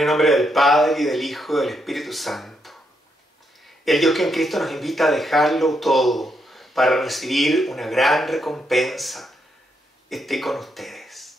nombre del Padre y del Hijo y del Espíritu Santo. El Dios que en Cristo nos invita a dejarlo todo para recibir una gran recompensa, esté con ustedes.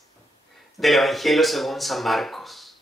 Del Evangelio según San Marcos.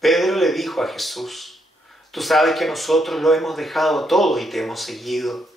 Pedro le dijo a Jesús, tú sabes que nosotros lo hemos dejado todo y te hemos seguido.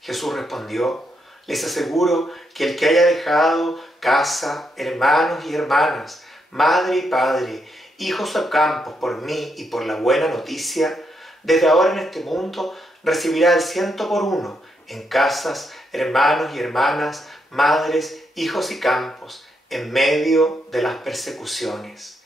Jesús respondió, les aseguro que el que haya dejado casa, hermanos y hermanas, madre y padre, hijos campos por mí y por la buena noticia, desde ahora en este mundo recibirá el ciento por uno en casas, hermanos y hermanas, madres, hijos y campos, en medio de las persecuciones.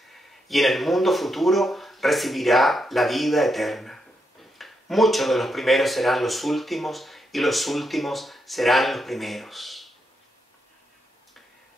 Y en el mundo futuro recibirá la vida eterna. Muchos de los primeros serán los últimos y los últimos serán los primeros.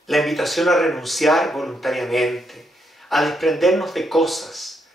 La invitación a renunciar voluntariamente, a desprendernos de cosas,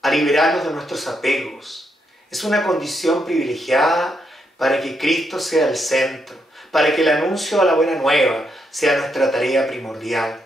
a liberarnos de nuestros apegos, es una condición privilegiada para que Cristo sea el centro, para que el anuncio a la buena nueva sea nuestra tarea primordial.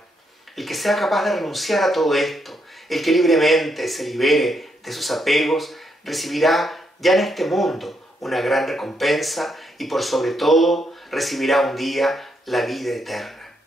El que sea capaz de renunciar a todo esto, el que libremente se libere de sus apegos, recibirá ya en este mundo una gran recompensa y por sobre todo recibirá un día la vida eterna.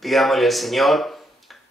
Pidámosle al Señor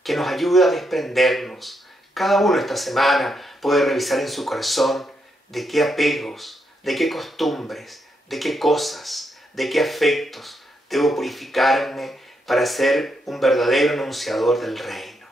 que nos ayude a desprendernos. Cada uno esta semana puede revisar en su corazón de qué apegos, de qué costumbres, de qué cosas, de qué afectos debo purificarme para ser un verdadero anunciador del reino.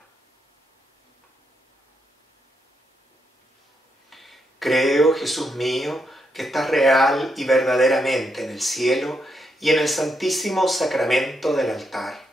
Creo, Jesús mío, que estás real y verdaderamente en el cielo y en el santísimo sacramento del altar.